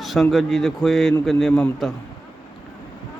ਸੰਗਤ ਜੀ ਦੇਖੋ, ਇਹ ਇਹਨੂੰ ਕਹਿੰਦੇ ਮਮਤਾ।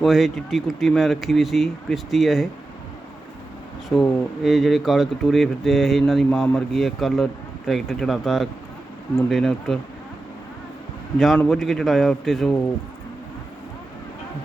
ਉਹ ਇਹ ਚਿੱਟੀ ਕੁੱਤੀ ਮੈਂ ਰੱਖੀ ਵੀ ਸੀ, ਪਿਸਤੀ ਹੈ ਇਹ। ਸੋ ਇਹ ਜਿਹੜੇ ਕਾਲੇ ਕਤੂਰੇ ਫਿਰਦੇ ਇਹ ਇਹਨਾਂ ਦੀ ਮਾਂ ਮਰ ਗਈ ਹੈ ਕੱਲ ਟਰੈਕਟਰ ਚੜਾਤਾ ਮੁੰਡੇ ਨੇ ਉੱਤਰ ਜਾਣ ਬੁੱਝ ਕੇ ਚੜਾਇਆ ਉੱਤੇ, ਸੋ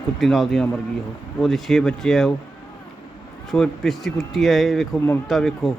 ਕੁੱਤੀ ਨਾਲ ਦੀ ਨਾਲ ਮਰ ਗਈ ਉਹ। ਉਹਦੇ 6 ਬੱਚੇ ਆ ਉਹ। ਸੋ ਇਹ ਪਿਸਤੀ ਕੁੱਤੀ ਹੈ ਇਹ ਵੇਖੋ, ਮਮਤਾ ਵੇਖੋ।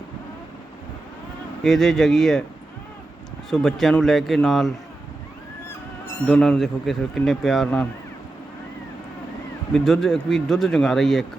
ਇਹਦੇ ਜਗੀ ਹੈ ਸੋ ਬੱਚਿਆਂ ਨੂੰ ਲੈ ਕੇ ਨਾਲ ਦੋਨਾਂ ਨੂੰ ਦੇਖੋ ਕਿਸੇ ਕਿੰਨੇ ਪਿਆਰ ਨਾਲ। ਵੀ ਦੁੱਧ ਵੀ ਦੁੱਧ ਜੰਗਾ ਰਹੀ ਹੈ ਇੱਕ।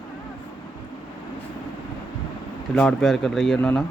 ਤੇ ਲਾਡ ਪਿਆਰ ਕਰ ਰਹੀ ਹੈ ਉਹਨਾਂ ਨਾਲ।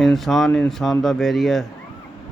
ਇਨਸਾਨ ਇਨਸਾਨ ਦਾ ਬੈਰੀ ਹੈ,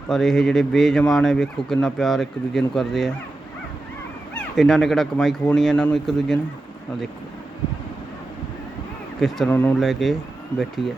ਪਰ ਇਹ ਜਿਹੜੇ ਬੇਜਮਾਨ ਹੈ, ਵੇਖੋ ਕਿੰਨਾ ਪਿਆਰ ਇੱਕ ਦੂਜੇ ਨੂੰ ਕਰਦੇ ਆ। ਇਹਨਾਂ ਨੇ ਕਿਹੜਾ ਕਮਾਈ ਖੋਣੀ ਹੈ ਇਹਨਾਂ ਨੂੰ ਇੱਕ ਦੂਜੇ ਨੂੰ? ਆ ਦੇਖੋ। ਕਿਸ ਤਰ੍ਹਾਂ ਉਹਨੂੰ ਲੈ ਕੇ ਬੈਠੀ ਹੈ।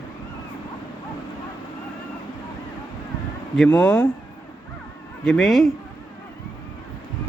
ਜਿਮੋ, ਜਿਮੀ।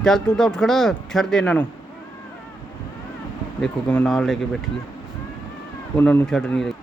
ਚੱਲ ਤੂੰ ਤਾਂ ਉੱਠ ਖੜਾ, ਛੱਡ ਦੇ ਇਹਨਾਂ ਨੂੰ। ਦੇਖੋ ਕਿਵੇਂ ਨਾਲ ਲੈ ਕੇ ਬੈਠੀ ਹੈ ਉਹਨਾਂ ਨੂੰ ਛੱਡ ਨਹੀਂ ਰਹੀ।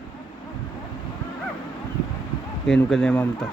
ਇਹਨੂੰ ਕਹਿੰਦੇ ਮਮਤਾ।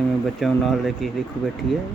ਜਿਵੇਂ ਬੱਚਿਆਂ ਨੂੰ ਨਾਲ ਲੈ ਕੇ ਦੇਖੋ ਬੈਠੀ ਹੈ।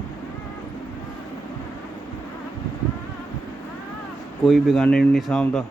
ਕੋਈ ਬਿਗਾਨੇ ਨੂੰ ਨਹੀਂ ਸਾਂਭਦਾ,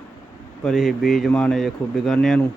ਪਰ ਇਹ ਬੇਜਮਾਨ ਹੈ, ਦੇਖੋ ਬਿਗਾਨਿਆਂ ਨੂੰ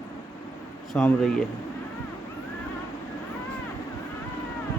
ਸਾਂਭ ਰਹੀ ਹੈ।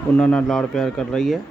ਉਹਨਾਂ ਨਾਲ ਲਾੜ ਪਿਆਰ ਕਰ ਰਹੀ ਹੈ।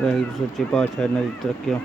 ਵਾਹਿਗੁਰੂ ਸੱਚੇ ਪਾਤਸ਼ਾਹ ਇਹਨਾਂ ਦੀ ਤਰੱਕੀਆਂ।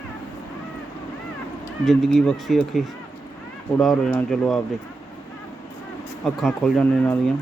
ਜ਼ਿੰਦਗੀ ਬਖਸ਼ੀ ਰੱਖੇ। ਉਡਾਰ ਹੋ ਜਾਣ ਚਲੋ ਆਪਦੇ। ਅੱਖਾਂ ਖੁੱਲ ਜਾਣ ਇਹਨਾਂ ਦੀਆਂ।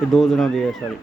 ਤੇ ਦੋ ਦਿਨਾਂ ਦੇ ਆ ਸਾਰੇ